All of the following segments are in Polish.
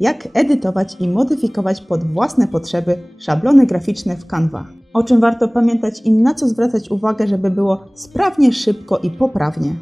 jak edytować i modyfikować pod własne potrzeby szablony graficzne w Canva. O czym warto pamiętać i na co zwracać uwagę, żeby było sprawnie, szybko i poprawnie.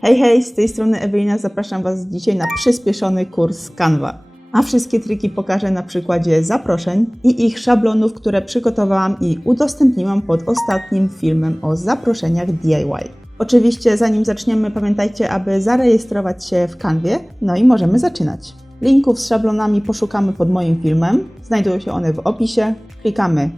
Hej, hej, z tej strony Ewelina, zapraszam Was dzisiaj na przyspieszony kurs Canva. A wszystkie triki pokażę na przykładzie zaproszeń i ich szablonów, które przygotowałam i udostępniłam pod ostatnim filmem o zaproszeniach DIY. Oczywiście, zanim zaczniemy, pamiętajcie, aby zarejestrować się w Canwie, no i możemy zaczynać. Linków z szablonami poszukamy pod moim filmem, znajdują się one w opisie. Klikamy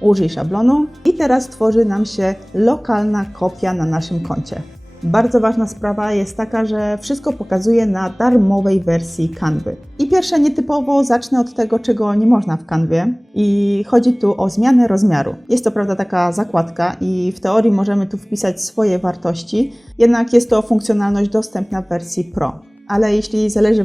Użyj szablonu i teraz tworzy nam się lokalna kopia na naszym koncie. Bardzo ważna sprawa jest taka, że wszystko pokazuje na darmowej wersji Canvy. I pierwsze nietypowo zacznę od tego, czego nie można w Canwie. I chodzi tu o zmianę rozmiaru. Jest to prawda taka zakładka i w teorii możemy tu wpisać swoje wartości, jednak jest to funkcjonalność dostępna w wersji Pro. Ale jeśli zależy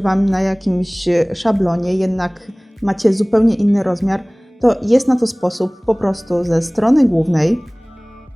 Wam na jakimś szablonie, jednak macie zupełnie inny rozmiar, to jest na to sposób po prostu ze strony głównej.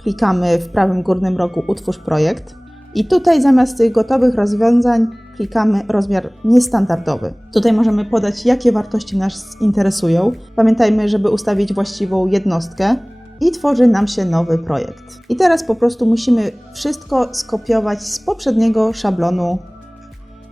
Klikamy w prawym górnym rogu Utwórz projekt i tutaj zamiast tych gotowych rozwiązań klikamy rozmiar niestandardowy. Tutaj możemy podać, jakie wartości nas interesują. Pamiętajmy, żeby ustawić właściwą jednostkę i tworzy nam się nowy projekt. I teraz po prostu musimy wszystko skopiować z poprzedniego szablonu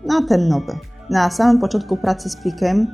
na ten nowy. Na samym początku pracy z plikiem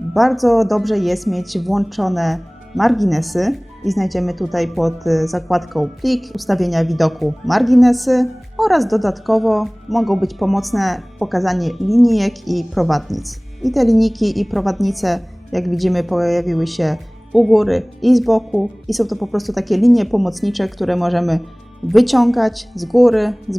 bardzo dobrze jest mieć włączone marginesy i znajdziemy tutaj pod zakładką plik ustawienia widoku marginesy oraz dodatkowo mogą być pomocne pokazanie linijek i prowadnic. I te linijki i prowadnice, jak widzimy, pojawiły się u góry i z boku i są to po prostu takie linie pomocnicze, które możemy wyciągać z góry, z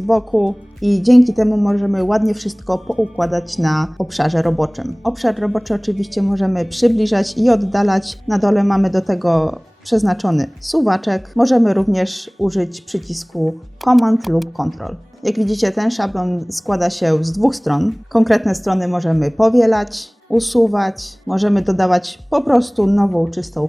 boku i dzięki temu możemy ładnie wszystko poukładać na obszarze roboczym. Obszar roboczy oczywiście możemy przybliżać i oddalać. Na dole mamy do tego przeznaczony suwaczek. Możemy również użyć przycisku Command lub Control. Jak widzicie, ten szablon składa się z dwóch stron. Konkretne strony możemy powielać, usuwać, możemy dodawać po prostu nową, czystą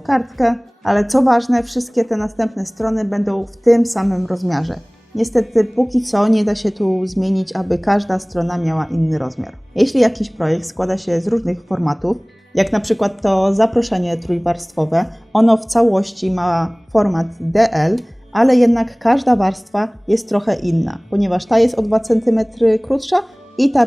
kartkę, ale co ważne, wszystkie te następne strony będą w tym samym rozmiarze. Niestety, póki co nie da się tu zmienić, aby każda strona miała inny rozmiar. Jeśli jakiś projekt składa się z różnych formatów, jak na przykład to zaproszenie trójwarstwowe, ono w całości ma format DL, ale jednak każda warstwa jest trochę inna, ponieważ ta jest o 2 cm krótsza i ta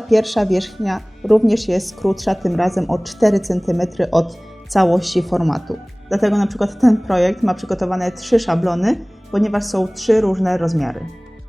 pierwsza wierzchnia również jest krótsza, tym razem o 4 cm od całości formatu. Dlatego na przykład ten projekt ma przygotowane trzy szablony, ponieważ są trzy różne rozmiary.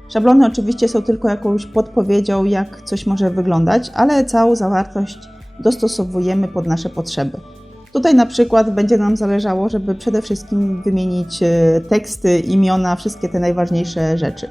Szablony oczywiście są tylko jakąś podpowiedzią, jak coś może wyglądać, ale całą zawartość dostosowujemy pod nasze potrzeby. Tutaj na przykład będzie nam zależało, żeby przede wszystkim wymienić e, teksty, imiona, wszystkie te najważniejsze rzeczy.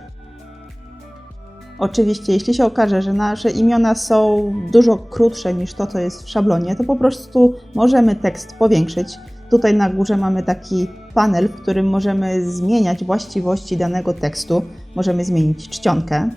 Oczywiście, jeśli się okaże, że nasze imiona są dużo krótsze niż to, co jest w szablonie, to po prostu możemy tekst powiększyć. Tutaj na górze mamy taki panel, w którym możemy zmieniać właściwości danego tekstu. Możemy zmienić czcionkę.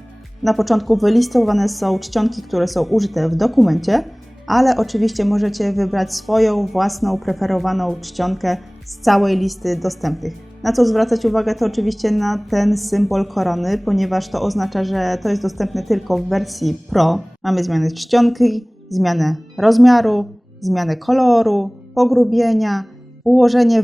Na początku wylistowane są czcionki, które są użyte w dokumencie, ale oczywiście możecie wybrać swoją własną, preferowaną czcionkę z całej listy dostępnych. Na co zwracać uwagę, to oczywiście na ten symbol korony, ponieważ to oznacza, że to jest dostępne tylko w wersji Pro. Mamy zmianę czcionki, zmianę rozmiaru, zmianę koloru, pogrubienia, ułożenie,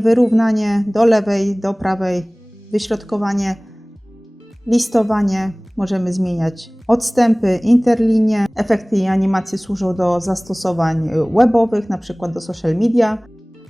wyrównanie do lewej, do prawej, wyśrodkowanie, listowanie, możemy zmieniać odstępy, interlinie. Efekty i animacje służą do zastosowań webowych, przykład do social media.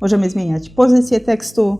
Możemy zmieniać pozycję tekstu,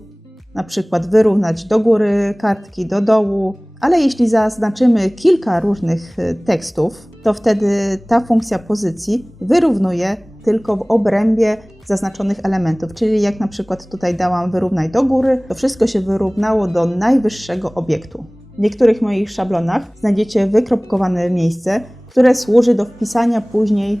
przykład wyrównać do góry kartki, do dołu, ale jeśli zaznaczymy kilka różnych e, tekstów, to wtedy ta funkcja pozycji wyrównuje tylko w obrębie zaznaczonych elementów, czyli jak na przykład tutaj dałam wyrównaj do góry, to wszystko się wyrównało do najwyższego obiektu. W niektórych moich szablonach znajdziecie wykropkowane miejsce, które służy do wpisania później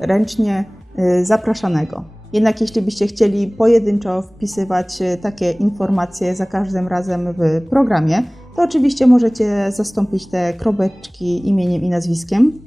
ręcznie y, zapraszanego. Jednak jeśli byście chcieli pojedynczo wpisywać y, takie informacje za każdym razem w programie, to oczywiście możecie zastąpić te kropeczki imieniem i nazwiskiem.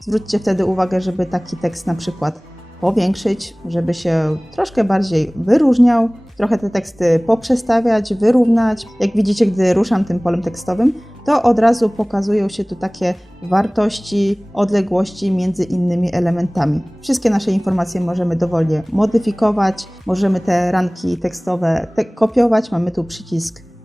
Zwróćcie wtedy uwagę, żeby taki tekst na przykład powiększyć, żeby się troszkę bardziej wyróżniał, trochę te teksty poprzestawiać, wyrównać. Jak widzicie, gdy ruszam tym polem tekstowym, to od razu pokazują się tu takie wartości, odległości między innymi elementami. Wszystkie nasze informacje możemy dowolnie modyfikować, możemy te ranki tekstowe te kopiować, mamy tu przycisk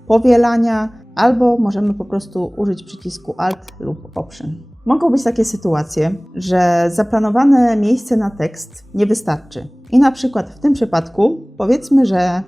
powielania, albo możemy po prostu użyć przycisku Alt lub Option. Mogą być takie sytuacje, że zaplanowane miejsce na tekst nie wystarczy. I na przykład w tym przypadku powiedzmy, że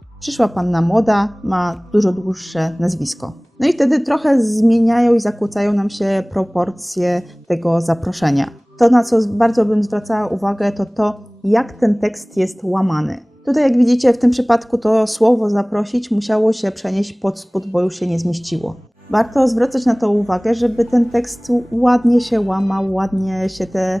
przyszła panna młoda, ma dużo dłuższe nazwisko. No i wtedy trochę zmieniają i zakłócają nam się proporcje tego zaproszenia. To, na co bardzo bym zwracała uwagę, to to, jak ten tekst jest łamany. Tutaj, jak widzicie, w tym przypadku to słowo zaprosić musiało się przenieść pod spód, bo już się nie zmieściło. Warto zwracać na to uwagę, żeby ten tekst ładnie się łamał, ładnie się te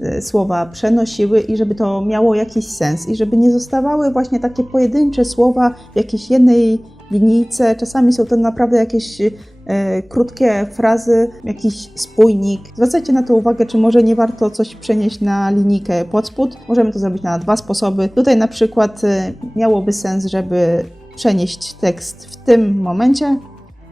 e, słowa przenosiły i żeby to miało jakiś sens i żeby nie zostawały właśnie takie pojedyncze słowa w jakiejś jednej linijce. Czasami są to naprawdę jakieś e, krótkie frazy, jakiś spójnik. Zwracajcie na to uwagę, czy może nie warto coś przenieść na linijkę pod spód. Możemy to zrobić na dwa sposoby. Tutaj na przykład e, miałoby sens, żeby przenieść tekst w tym momencie,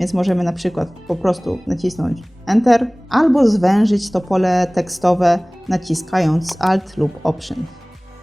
więc możemy na przykład po prostu nacisnąć Enter albo zwężyć to pole tekstowe naciskając Alt lub Option.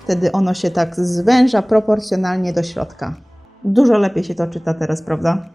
Wtedy ono się tak zwęża proporcjonalnie do środka. Dużo lepiej się to czyta teraz, prawda?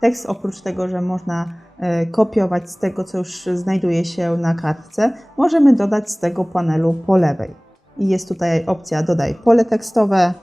Tekst oprócz tego, że można e, kopiować z tego, co już znajduje się na kartce, możemy dodać z tego panelu po lewej. I jest tutaj opcja dodaj pole tekstowe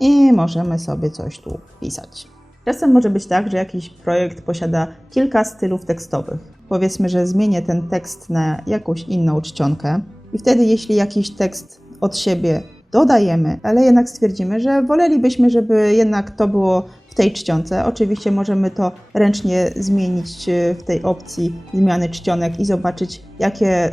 i możemy sobie coś tu wpisać. Czasem może być tak, że jakiś projekt posiada kilka stylów tekstowych. Powiedzmy, że zmienię ten tekst na jakąś inną czcionkę i wtedy jeśli jakiś tekst od siebie dodajemy, ale jednak stwierdzimy, że wolelibyśmy, żeby jednak to było tej czcionce. Oczywiście możemy to ręcznie zmienić e, w tej opcji zmiany czcionek i zobaczyć, jakie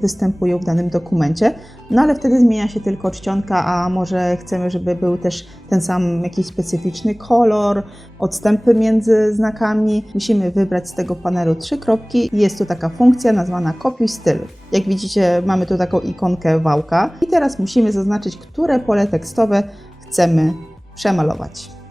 występują w danym dokumencie. No ale wtedy zmienia się tylko czcionka, a może chcemy, żeby był też ten sam jakiś specyficzny kolor, odstępy między znakami. Musimy wybrać z tego panelu trzy kropki jest tu taka funkcja nazwana kopiuj styl. Jak widzicie, mamy tu taką ikonkę wałka i teraz musimy zaznaczyć, które pole tekstowe chcemy przemalować.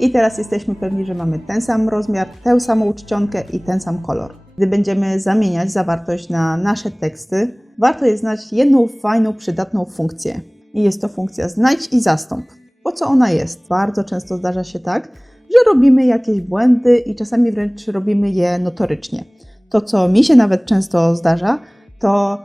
I teraz jesteśmy pewni, że mamy ten sam rozmiar, tę samą czcionkę i ten sam kolor. Gdy będziemy zamieniać zawartość na nasze teksty, warto jest znać jedną fajną, przydatną funkcję. I jest to funkcja znajdź i zastąp. Po co ona jest? Bardzo często zdarza się tak, że robimy jakieś błędy i czasami wręcz robimy je notorycznie. To, co mi się nawet często zdarza, to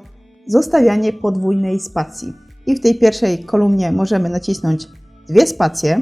zostawianie podwójnej spacji. I w tej pierwszej kolumnie możemy nacisnąć dwie spacje,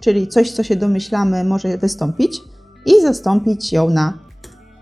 czyli coś, co się domyślamy, może wystąpić, i zastąpić ją na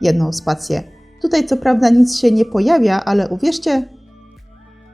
jedną spację. Tutaj co prawda nic się nie pojawia, ale uwierzcie,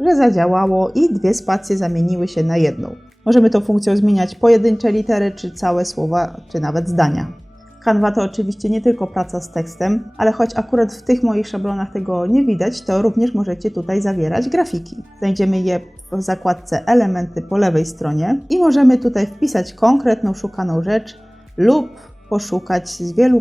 że zadziałało i dwie spacje zamieniły się na jedną. Możemy tą funkcją zmieniać pojedyncze litery, czy całe słowa, czy nawet zdania. Canva to oczywiście nie tylko praca z tekstem, ale choć akurat w tych moich szablonach tego nie widać, to również możecie tutaj zawierać grafiki. Znajdziemy je w zakładce Elementy po lewej stronie i możemy tutaj wpisać konkretną szukaną rzecz lub poszukać z wielu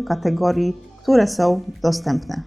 kategorii, które są dostępne.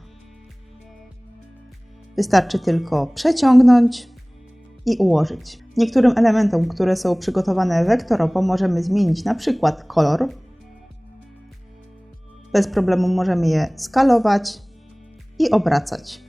Wystarczy tylko przeciągnąć i ułożyć. Niektórym elementom, które są przygotowane wektorowo, możemy zmienić na przykład kolor, bez problemu możemy je skalować i obracać.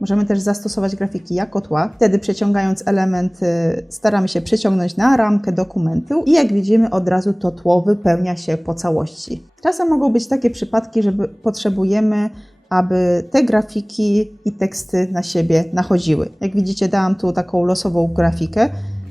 Możemy też zastosować grafiki jako tła. Wtedy przeciągając element staramy się przeciągnąć na ramkę dokumentu i jak widzimy od razu to tło wypełnia się po całości. Czasem mogą być takie przypadki, że potrzebujemy aby te grafiki i teksty na siebie nachodziły. Jak widzicie dałam tu taką losową grafikę,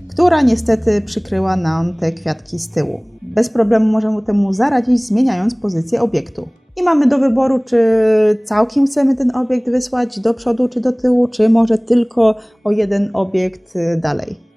która niestety przykryła nam te kwiatki z tyłu. Bez problemu możemy temu zaradzić, zmieniając pozycję obiektu. I mamy do wyboru, czy całkiem chcemy ten obiekt wysłać do przodu czy do tyłu, czy może tylko o jeden obiekt y, dalej.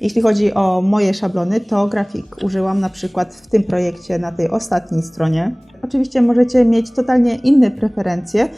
Jeśli chodzi o moje szablony, to grafik użyłam na przykład w tym projekcie na tej ostatniej stronie. Oczywiście możecie mieć totalnie inne preferencje,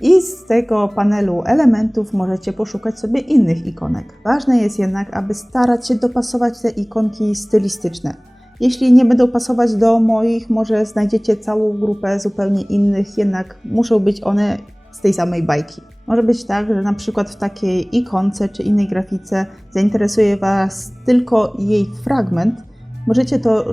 i z tego panelu elementów możecie poszukać sobie innych ikonek. Ważne jest jednak, aby starać się dopasować te ikonki stylistyczne. Jeśli nie będą pasować do moich, może znajdziecie całą grupę zupełnie innych, jednak muszą być one z tej samej bajki. Może być tak, że na przykład w takiej ikonce czy innej grafice zainteresuje Was tylko jej fragment Możecie to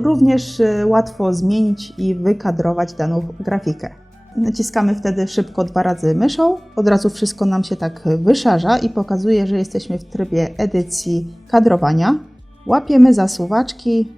również y, łatwo zmienić i wykadrować daną grafikę. Naciskamy wtedy szybko dwa razy myszą. Od razu wszystko nam się tak wyszarza i pokazuje, że jesteśmy w trybie edycji kadrowania. Łapiemy zasuwaczki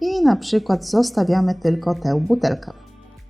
i na przykład zostawiamy tylko tę butelkę.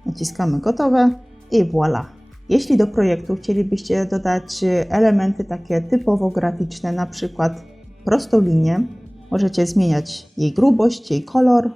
Naciskamy gotowe i voilà. Jeśli do projektu chcielibyście dodać elementy takie typowo graficzne, na przykład prostą linię, możecie zmieniać jej grubość, jej kolor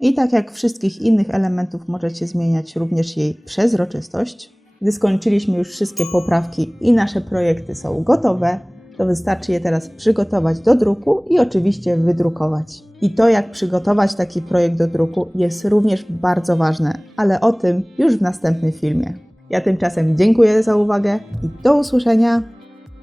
i tak jak wszystkich innych elementów możecie zmieniać również jej przezroczystość. Gdy skończyliśmy już wszystkie poprawki i nasze projekty są gotowe, to wystarczy je teraz przygotować do druku i oczywiście wydrukować. I to, jak przygotować taki projekt do druku, jest również bardzo ważne, ale o tym już w następnym filmie. Ja tymczasem dziękuję za uwagę i do usłyszenia.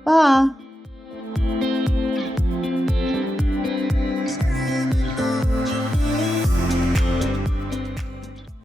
Pa!